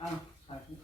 อ้าวถ่ายสิ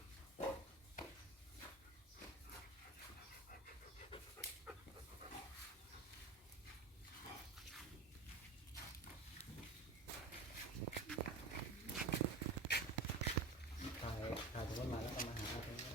ถ่ายถ่ายตรงมาแล้วก็มาหาตรงนี้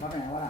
ว่าไงว่า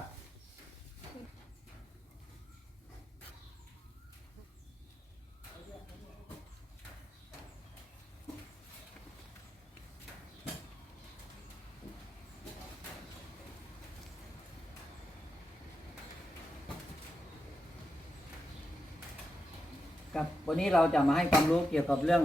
ครับ วันนี้เราจะมาให้ความรู้เกี่ยวกับเรื่อง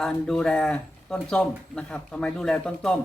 การดูแลต้นส้มนะครับทำไมดูแลต้นส้ม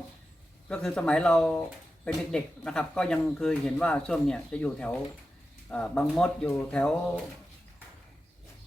ก็คือสมัยเราเป็นเด็กๆนะครับ ก็ยังเคยเห็นว่าส้มเนี่ยจะอยู่แถวบางมดอยู่แถว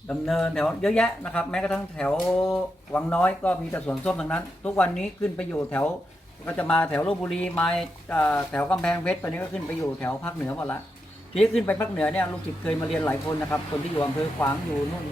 ดำเนินแถวเยอะแยะนะครับ แม้กระทั่งแถววังน้อยก็มีแต่สวนส้มทั้งนั้น ทุกวันนี้ขึ้นไปอยู่แถวก็จะมาแถวลบบุรีมาแถวกำแพงเพชรตอนนี้ก็ขึ้นไปอยู่แถวภาคเหนือหมดละที่ขึ้นไปภาคเหนือเนี่ยลูกศิษย์เคยมาเรียนหลายคนนะครับ คนที่อยู่อำเภอขวางอยู่นู่น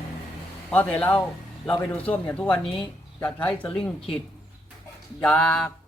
พอเสร็จแล้วเราไปดูส้มเนี่ยทุกวันนี้จะใช้สลิงฉีดยา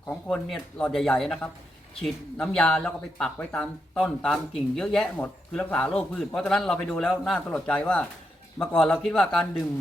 ของคนเนี่ยหลอดใหญ่ ๆ นะครับ ฉีดน้ำยาแล้วก็ไปปักไว้ตามต้นตามกิ่งเยอะแยะหมดคือรักษาโรคพืช เพราะฉะนั้นเราไปดูแล้วน่าตลดใจว่าเมื่อก่อนเราคิดว่าการดื่ม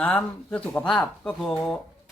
น้ำเพื่อสุขภาพก็คง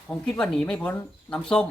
คงคิดว่าหนีไม่พ้นน้ำส้ม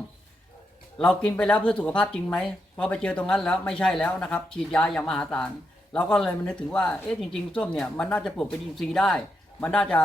เรากินไปแล้วเพื่อสุขภาพจริงไหมพอไปเจอตรงนั้นแล้วไม่ใช่แล้วนะครับ ฉีดยาอย่างมหาศาลเราก็เลยมานึกถึงว่าเอ๊ะจริง ๆส้มเนี่ยมันน่าจะปลูกเป็นอินทรีย์ได้ มันน่าจะ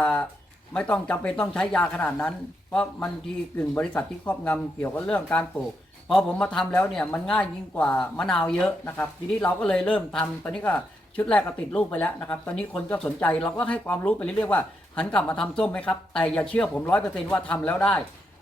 ไม่ต้องจำเป็นต้องใช้ยาขนาดนั้น เพราะมันทีกึ่งบริษัทที่ครอบงำเกี่ยวกับเรื่องการปลูกพอผมมาทำแล้วเนี่ยมันง่ายยิ่งกว่ามะนาวเยอะนะครับ ทีนี้เราก็เลยเริ่มทำตอนนี้ก็ชุดแรกก็ติดรูปไปแล้วนะครับ ตอนนี้คนก็สนใจเราก็ให้ความรู้ไปเรื่อยๆว่าหันกลับมาทำส้มไหมครับ แต่อย่าเชื่อผมร้อยเปอร์เซ็นต์ว่าทำแล้วได้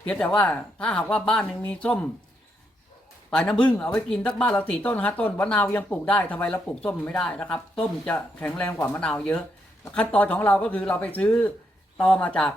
เพียงแต่ว่าถ้าหากว่าบ้านหนึ่งมีส้มปลายน้ำผึ้งเอาไว้กินสักบ้านละสี่ต้นห้าต้นมะนาวยังปลูกได้ทำไมเราปลูกส้มไม่ได้นะครับส้มจะแข็งแรงกว่ามะนาวเยอะ ขั้นตอนของเราก็คือเราไปซื้อตอมาจาก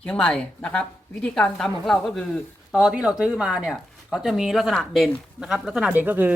เชียงใหม่นะครับ วิธีการทำของเราก็คือตอที่เราซื้อมาเนี่ยเขาจะมีลักษณะเด่นนะครับ ลักษณะเด่นก็คือ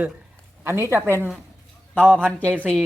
อันนี้จะเป็นตอพันเจซี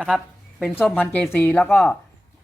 นะครับเป็นส้มพันเจซีแล้วก็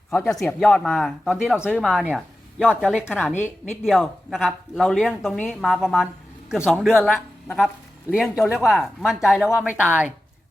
เขาจะเสียบยอดมา ตอนที่เราซื้อมาเนี่ยยอดจะเล็กขนาดนี้นิดเดียวนะครับ เราเลี้ยงตรงนี้มาประมาณเกือบ 2 เดือนแล้วนะครับ เลี้ยงจนเรียกว่ามั่นใจแล้วว่าไม่ตาย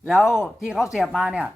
แล้วที่เขาเสียบมาเนี่ย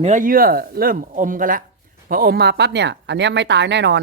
เนื้อเยื่อเริ่มอมกันแล้วพออมมาปั๊บเนี่ย อันนี้ไม่ตายแน่นอน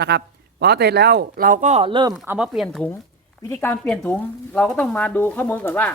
นะครับพอเสร็จแล้วเราก็เริ่มเอามาเปลี่ยนถุง วิธีการเปลี่ยนถุง เราก็ต้องมาดูข้อมูลก่อนว่า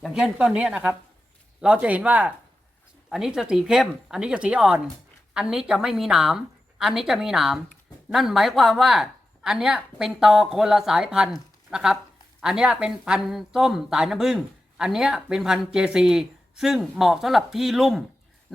อย่างเช่นต้นนี้นะครับ เราจะเห็นว่า อันนี้จะสีเข้ม อันนี้จะสีอ่อน อันนี้จะไม่มีหนามอันนี้จะมีหนามนั่นหมายความว่าอันนี้เป็นตอคนละสายพันธุ์นะครับ อันนี้เป็นพันธุ์ส้มสายน้ำผึ้งอันนี้เป็นพันธุ์เจซีซึ่งเหมาะสำหรับที่ลุ่ม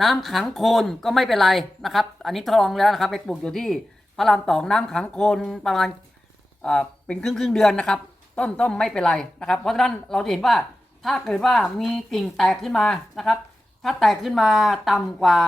น้ำขังโคลนก็ไม่เป็นไรนะครับ อันนี้ทดลองแล้วนะครับ ไปปลูกอยู่ที่พระรามสองน้ำขังโคลนประมาณเป็นครึ่งครึ่งเดือนนะครับ ต้นต้นไม่เป็นไรนะครับ เพราะฉะนั้นเราจะเห็นว่าถ้าเกิดว่ามีกิ่งแตกขึ้นมานะครับ ถ้าแตกขึ้นมาต่ำกว่า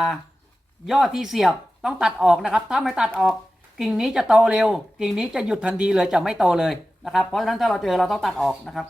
ยอดที่เสียบต้องตัดออกนะครับ ถ้าไม่ตัดออกกิ่งนี้จะโตเร็ว กิ่งนี้จะหยุดทันทีเลยจะไม่โตเลยนะครับ เพราะฉะนั้นถ้าเราเจอเราต้องตัดออกนะครับ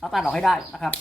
เราตัดออกให้ได้นะครับ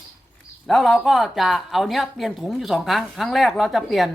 แล้วเราก็จะเอาเนี้ยเปลี่ยนถุงอยู่สองครั้ง ครั้งแรกเราจะเปลี่ยน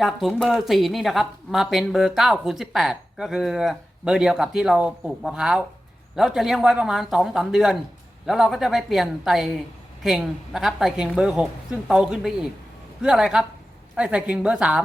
จากถุงเบอร์สี่นี่นะครับ มาเป็นเบอร์เก้าคูณสิบแปดก็คือเบอร์เดียวกับที่เราปลูกมะพร้าวแล้วจะเลี้ยงไว้ประมาณสองสามเดือน แล้วเราก็จะไปเปลี่ยนไตเข่งนะครับไตเข่งเบอร์หกซึ่งโตขึ้นไปอีก เพื่ออะไรครับไต่ใส่เข่งเบอร์สาม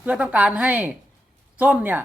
เพื่อต้องการให้ส้มเนี่ย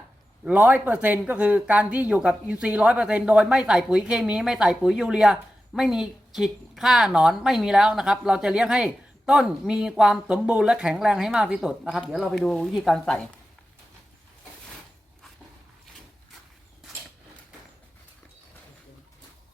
ร้อยเปอร์เซ็นก็คือการที่อยู่กับอินทรีย์ร้อยเปอร์เซ็นโดยไม่ใส่ปุ๋ยเคมีไม่ใส่ปุ๋ยยูเรีย ไม่มีฉีดฆ่าหนอนไม่มีแล้วนะครับ เราจะเลี้ยงให้ต้นมีความสมบูรณ์และแข็งแรงให้มากที่สุดนะครับ เดี๋ยวเราไปดูวิธีการใส่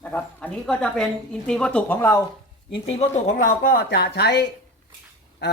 นะครับอันนี้ก็จะเป็นอินทรีย์วัตถุของเรา อินทรีย์วัตถุของเราก็จะใช้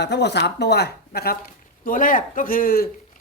ทั้งหมด 3 ตัวนะครับ ตัวแรกก็คือ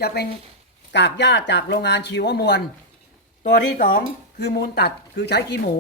จะเป็นกากหญ้าจากโรงงานชีวมวล ตัวที่ 2 คือมูลตัดคือใช้ขี้หมู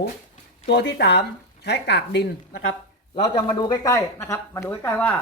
ตัวที่ 3 ใช้กากดินนะครับ เราจะมาดูใกล้ๆนะครับ มาดูใกล้ๆว่า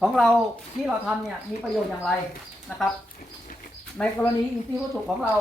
ของเราที่เราทำเนี่ยมีประโยชน์อย่างไรนะครับ ในกรณีอินทรีย์วัตถุของเรา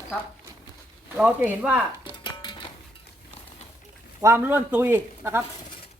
นะครับ เราจะเห็นว่า ความร่วนตุยนะครับ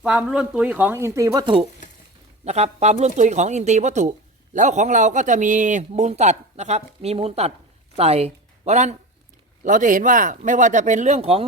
ความร่วนตุยของอินทรีย์วัตถุนะครับปั๊มรุ่นตุยของอินทรีย์วัตถุ แล้วของเราก็จะมีมูลตัดนะครับ มีมูลตัดใส่ เพราะฉะนั้นเราจะเห็นว่าไม่ว่าจะเป็นเรื่องของ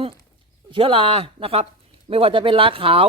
เชื้อรานะครับ ไม่ว่าจะเป็นราขาว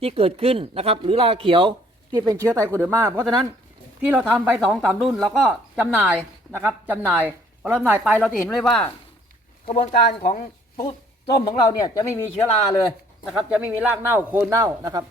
ที่เกิดขึ้นนะครับ หรือราเขียวที่เป็นเชื้อไตโคเดอร์มา เพราะฉะนั้นที่เราทำไปสองสามรุ่นเราก็จำหน่ายนะครับจำหน่ายพอเราจำหน่ายไปเราจะเห็นเลยว่า กระบวนการของผู้ส้มของเราเนี่ยจะไม่มีเชื้อราเลยนะครับ จะไม่มีรากเน่าโคนเน่านะครับ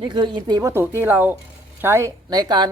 นี่คืออินทรีย์วัตถุที่เราใช้ในการ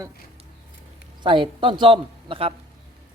ใส่ต้นส้มนะครับ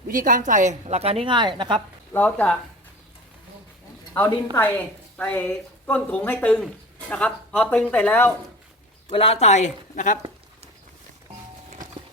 วิธีการใส่หลักการง่ายๆนะครับ เราจะเอาดินใส่ใส่ ก้นถุงให้ตึงนะครับ พอตึงเสร็จแล้ว เวลาใส่นะครับ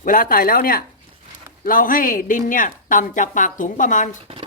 เวลาใส่แล้วเนี่ย เราให้ดินเนี่ยต่ำจากปากถุงประมาณ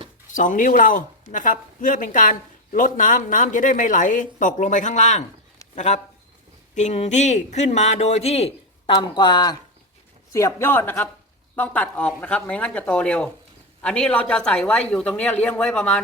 2 นิ้วเรานะครับ เพื่อเป็นการลดน้ำน้ำจะได้ไม่ไหลตกลงไปข้างล่างนะครับ กิ่งที่ขึ้นมาโดยที่ต่ำกว่าเสียบยอดนะครับ ต้องตัดออกนะครับ ไม่งั้นจะโตเร็ว อันนี้เราจะใส่ไว้อยู่ตรงนี้เลี้ยงไว้ประมาณ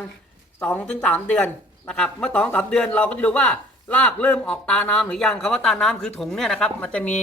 2-3ถึง3เดือน นะครับเมื่อสองสามเดือนเราก็จะดูว่ารากเริ่มออกตาน้ำหรือยังคำว่าตาน้ำคือถุงเนี่ยนะครับ มันจะมี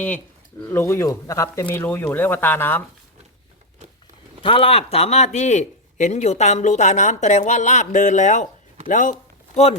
รูอยู่นะครับ จะมีรูอยู่เรียกว่าตาน้ำถ้ารากสามารถที่เห็นอยู่ตามรูตาน้ำแสดงว่ารากเดินแล้ว แล้วก้น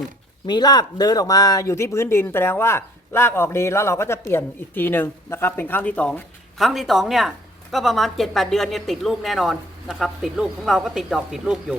มีรากเดินออกมาอยู่ที่พื้นดิน แสดงว่ารากออกดีแล้วเราก็จะเปลี่ยนอีกทีหนึ่งนะครับ เป็นครั้งที่สองครั้งที่สองเนี่ยก็ประมาณ 7-8 เดือนเนี่ยติดลูกแน่นอนนะครับ ติดลูกของเราก็ติดดอกติดลูกอยู่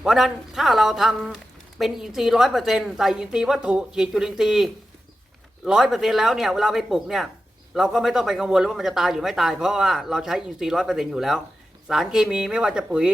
เพราะฉะนั้นถ้าเราทำ เป็นอินทรีย์ร้อยเปอร์เซ็นต์ใส่อินทรีย์วัตถุฉีดจุลินทรีย์ร้อยเปอร์เซ็นต์แล้วเนี่ยเวลาไปปลูกเนี่ยเราก็ไม่ต้องไปกังวลว่ามันจะตายหรือไม่ตาย เพราะว่าเราใช้อินทรีย์ร้อยเปอร์เซ็นต์อยู่แล้ว สารเคมีไม่ว่าจะปุ๋ย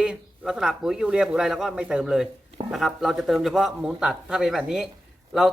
ลักษณะปุ๋ยยูเรียปุ๋ยอะไรเราก็ไม่เติมเลยนะครับ เราจะเติมเฉพาะมูลตัดถ้าเป็นแบบนี้ เรา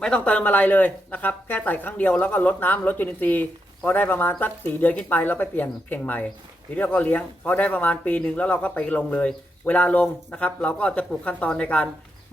ไม่ต้องเติมอะไรเลยนะครับ แค่ใส่ครั้งเดียวแล้วก็ลดน้ำลดจุลินทรีย์พอได้ประมาณสักสี่เดือนขึ้นไปเราไปเปลี่ยนเพียงใหม่ทีนี้เราก็เลี้ยงพอได้ประมาณปีหนึ่งแล้วเราก็ไปลงเลย เวลาลงนะครับ เราก็จะปลูกขั้นตอนในการ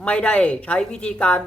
ไม่ได้ใช้วิธีการ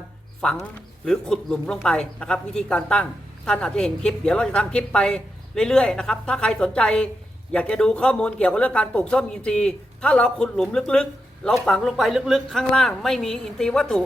ฝังหรือขุดหลุมลงไปนะครับ วิธีการตั้งท่านอาจจะเห็นคลิป เดี๋ยวเราจะทำคลิปไปเรื่อยๆนะครับถ้าใครสนใจอยากจะดูข้อมูลเกี่ยวกับเรื่องการปลูกส้มอินทรีย์ ถ้าเราขุดหลุมลึกๆ เราฝังลงไปลึกๆ ข้างล่าง ไม่มีอินทรีย์วัตถุ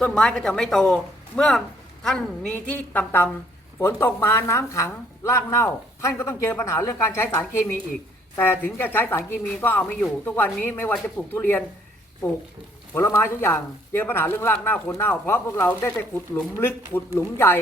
ต้นไม้ก็จะไม่โต เมื่อท่านมีที่ต่ำๆฝนตกมาน้ำขังรากเน่า ท่านก็ต้องเจอปัญหาเรื่องการใช้สารเคมีอีก แต่ถึงจะใช้สารเคมีก็เอาไม่อยู่ ทุกวันนี้ไม่ว่าจะปลูกทุเรียนปลูกผลไม้ทุกอย่างเจอปัญหาเรื่องรากเน่าโคนเน่า เพราะพวกเราได้แต่ขุดหลุมลึกขุดหลุมใหญ่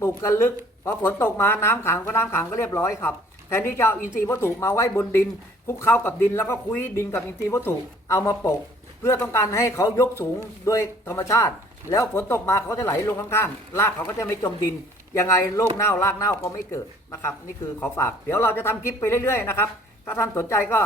ปลูกกันลึกพอฝนตกมาน้ำขังก็น้ำขังก็เรียบร้อยครับแทนที่จะเอาอินทรีย์วัตถุมาไว้บนดินคลุกเข้ากับดินแล้วก็คุยดินกับอินทรีย์วัตถุเอามาปะเพื่อต้องการให้เขายกสูงโดยธรรมชาติ แล้วฝนตกมาเขาจะไหลลงข้างๆรากเขาก็จะไม่จมดินยังไงโรคเน่ารากเน่าก็ไม่เกิดนะครับ นี่คือขอฝาก เดี๋ยวเราจะทำคลิปไปเรื่อยๆนะครับ ถ้าท่านสนใจก็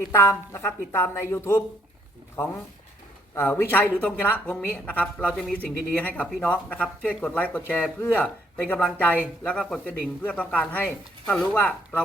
ติดตามนะครับติดตามใน YouTube ของอวิชัยหรือธงชนะพงมินะครับเราจะมีสิ่งดีๆให้กับพี่น้องนะครับช่วยกดไลค์กดแชร์ เพื่อเป็นกำลังใจแล้วก็กดกระดิ่งเพื่อต้องการให้ท่านรู้ว่าเรา